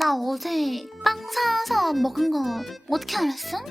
나 어제 빵 사서 먹은 거 어떻게 알았어?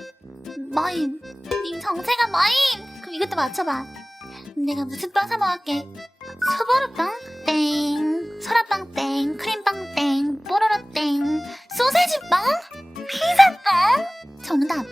마임. 님 정체가 마임. 그럼 이것도 맞춰봐. 내가 무슨 빵 사 먹을게? 소보루빵 땡, 소라빵 땡, 크림빵 땡, 뽀로로 땡, 소세지빵, 피자빵. 정답.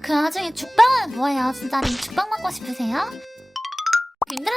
그 와중에 죽빵은 뭐예요? 진짜 님 죽빵 먹고 싶으세요?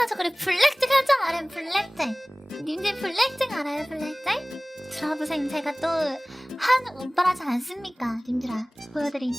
저 그래 블랙잭 할 줄 알아요 블랙잭 님들 블랙잭 알아요 블랙잭? 들어보세요 제가 또한 운빨하지 않습니까? 님들아 보여드림.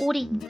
올인.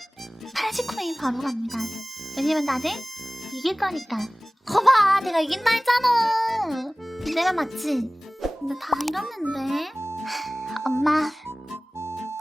89인 바로 갑니다. 왜냐면 나는 이길 거니까. 거봐 내가 이긴다 했잖아 내가 맞지? 근데 다 잃었는데. 엄마.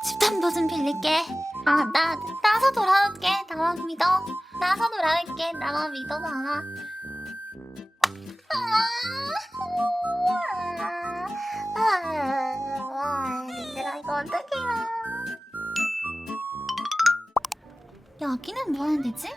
집단도 좀 빌릴게. 아나 나서 돌아올게. 나와 믿어 나서 돌아올게 나와 믿어 나와 얘들아 이거 어떡해요 여기는 뭐 하는 데지?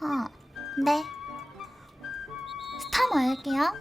아, 네 스타 뭐 할게요?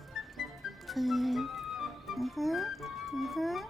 그... 음흠, 음흠,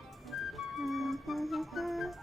음흠.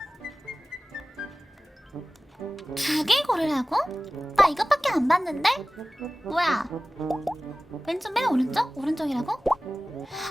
두 개 고르라고? 나 이것밖에 안 봤는데? 뭐야? 왼쪽 맨 오른쪽? 오른쪽이라고?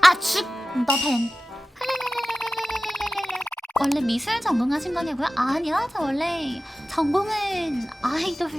아 죽! 너벤 원래 미술 전공하신 거냐고요? 아니요 저 원래 전공은 아이돌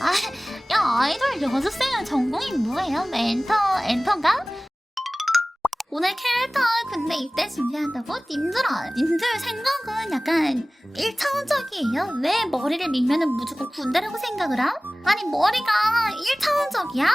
아, 야 아이돌 여주생은 전공이 뭐예요? 멘터, 엔터인가? 오늘 캐릭터 군대 입대 준비한다고? 님들아, 님들 생각은 약간 1차원적이에요? 왜 머리를 밀면은 무조건 군대라고 생각을 함? 아니, 머리가 1차원적이야?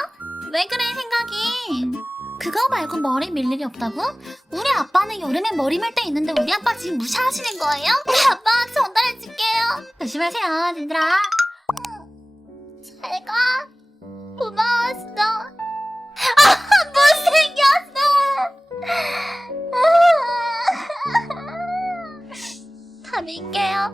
왜 그래, 생각이? 그거 말고 머리 밀 일이 없다고? 우리 아빠는 여름에 머리 밀 때 있는데 우리 아빠 지금 무시하시는 거예요? 우리 아빠한테 전달해 줄게요. 조심하세요, 님들아. 잘 가. 고마웠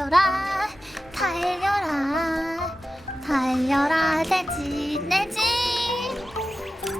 달려라, 달려라, 달려라, 내지, 내지.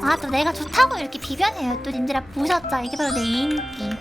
아, 또 내가 좋다고 이렇게 비벼내요. 또 님들아 보셨죠? 이게 바로 내 인기.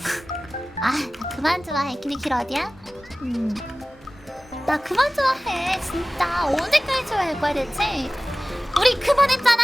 아, 나 그만 좋아해. 길 어디야? 음. 나 그만 좋아해 진짜 언제까지 좋아할 거야 대체 우리 그만했잖아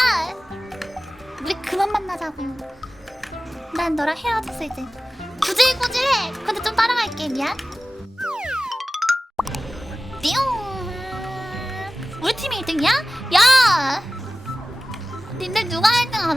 우리 그만 만나자고 난 너랑 헤어졌어 이제 구질구질해 근데 좀 따라갈게 미안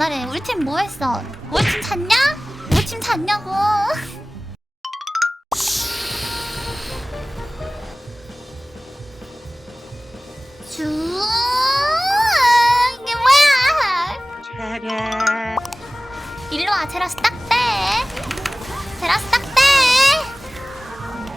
누가 1등 안 하래 우리 팀 뭐 했어? 우리 팀 잤냐? 우리 팀 잤냐고. 주 이게 뭐야? 일로 와 제라스 딱대. 제라스 딱대.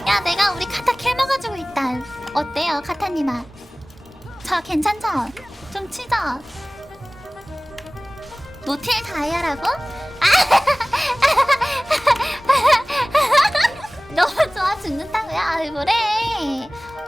야 내가 우리 카타 킬 먹어주고 있다. 어때요 카타님아? 저 괜찮죠? 좀 치자 노틸 다이아라고? 너무 좋아 죽는다고요? 아이 뭐래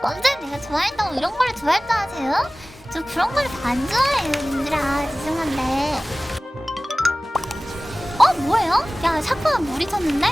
언제 내가 좋아했다고 이런 걸 좋아할 줄 아세요? 저 그런 걸 안 좋아해요 님들아 죄송한데 어 뭐예요? 야 샤프가 물이 쳤는데?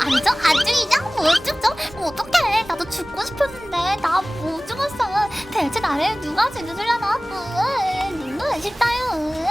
아니죠? 아직이죠? 뭐 죽죠? 뭐 어떡해 나도 죽고 싶었는데 나 못 죽었어 대체 나를 누가 죽여주려나? 으, 눈도 아쉽다요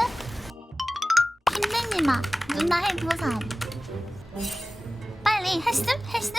누나 해보삼 빨리 했음? 했음?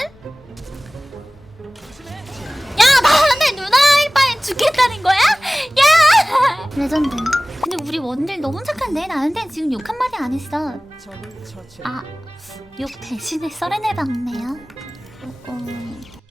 야 나한테 누나 이빨 죽겠다는 거야? 야 레전드 근데 우리 원딜 너무 착한데 나한테 지금 욕 한 마디 안 했어 아 욕 대신에 썰어내 박네요 어, 어.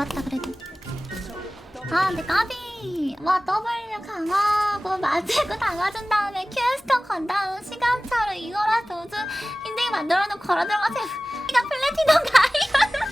잡았다, 그래도. 아, 근데 까비. 와, W 강화하고 맞고 당해준 다음에 퀘스터 건 다음 시간차로 이거라도 좀 힘들게 만들어놓고 걸어 들어가세요. 이가 플래티넘가 아니야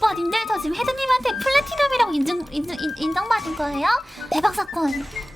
와 님들 저 지금 혜드님한테 플래티넘이라고 인증, 인증, 인, 인정받은 거예요? 대박 사건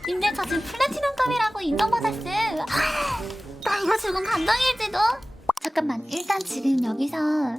님들 저 지금 플래티넘감이라고 인정받았음 나 이거 지금 감동일지도 잠깐만 일단 지금 여기서.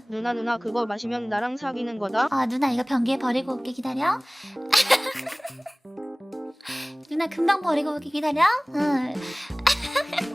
누나 누나 그거 마시면 나랑 사귀는 거다. 아 누나 이거 변기에 버리고 올게 기다려. 누나 금방 버리고 올게 기다려. 응.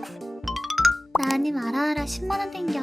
나님 아라아라 10만원 땡겨.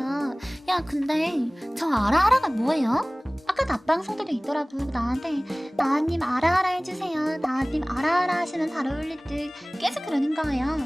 야 근데 저 아라아라가 뭐예요? 아까 낮방송들에 있더라고 나한테. 나님 아라아라 해주세요. 나님 아라아라 하시면 잘 어울릴 듯. 계속 그러는 거예요.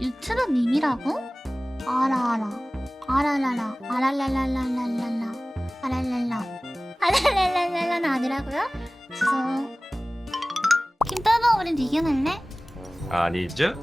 유튜브 님이라고? 아라아라 아라라라 아랄랄랄랄랄랄라 아랄랄라. 아랄랄랄랄라는 아니라고요? 죄송 김따봉 우린 이겨낼래? 아니죠?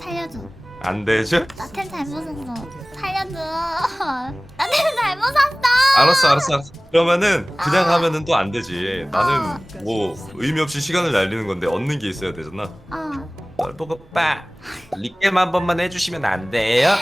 살려줘. 안 되죠? 나텐 잘못 샀어. 살려줘. 나텐 잘못 샀어! 알았어 알았어 알았어. 그러면은 그냥 아. 하면은 또 안 되지. 나는 뭐 의미 없이 시간을 날리는 건데 얻는 게 있어야 되잖아. 어 널보고 오빠 리겜 한 번만 해주시면 안 돼요?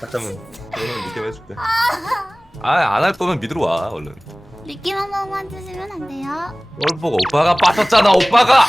잠깐만. 그러면 리겜 해줄게 아안 할 거면 믿으러 와 얼른. 느낌 한 번만 주시면 안 돼요? 널보고 오빠가 빠졌잖아 오빠가!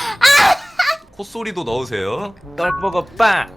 콧소리도 넣으세요. 널보고 오빠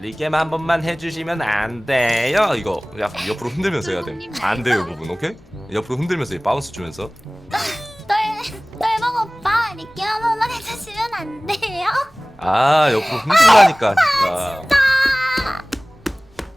리겜 한 번만 해주시면 안 돼요? 이거 약간 옆으로 흔들면서 해야 돼안 돼요 부분 오케이? 옆으로 흔들면서 이 바운스 주면서. 똘, 똘봉 오빠 느낌 한 번만 해주시면 안 돼요? 아 옆으로 흔들라니까 진짜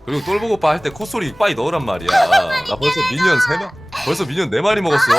그리고 똘보고 오빠 할 때 콧소리 빠이 넣으란 말이야 나 벌써 미니언 세마 벌써 미니언 네 마리 먹었어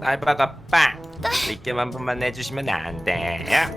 알바가 빠 리겜 한 번만 해주시면 안 돼요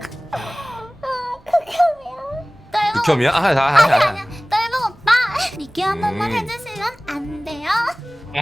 똘봉 극혐이야? 아, 아, 아, 똘봉 오빠 느낌 한 번만 음. 해주시면 안 돼요?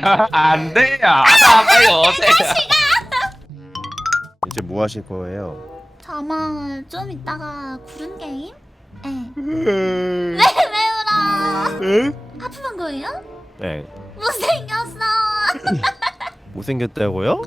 아. 안 돼요 아, 빨리 오세요 이제 뭐 하실 거예요? 저 아마 좀 이따가 구른 게임? 예. 왜, 왜 울어? 하품한 거예요? 네. 못생겼어. 못생겼다고요?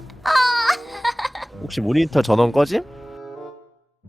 혹시 모니터 전원 꺼짐?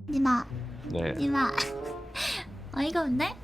니마, 네 니마. 어이가 없네?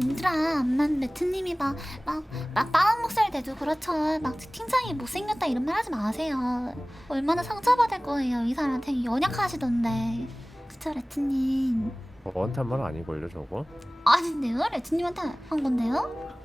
그 님들아, 암만 매트님이 막, 막, 막 빠른 목소리 내도 그렇죠. 막 채팅창에 못생겼다 이런 말 하지 마세요. 얼마나 상처받을 거예요. 이 사람한테 연약하시던데. 그쵸, 레트님. 원탄 말 아니걸요 저거? 아닌데요? 레트님한테 한 건데요?